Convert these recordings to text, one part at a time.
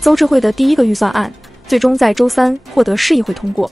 邹智慧的第一个预算案最终在周三获得市议会通过，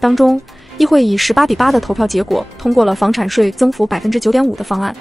当中议会以十八比八的投票结果通过了房产税增幅百分之九点五的方案，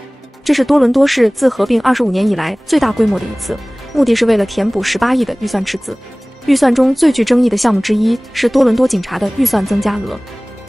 这是多伦多市自合并二十五年以来最大规模的一次，目的是为了填补十八亿的预算赤字。预算中最具争议的项目之一是多伦多警察的预算增加额。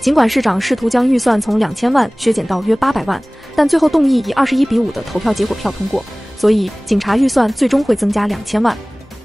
尽管市长试图将预算从两千万削减到约八百万，但最后动议以二十一比五的投票结果票通过，所以警察预算最终会增加两千万。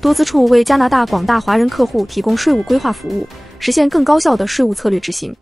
多资处为加拿大广大华人客户提供税务规划服务，实现更高效的税务策略执行。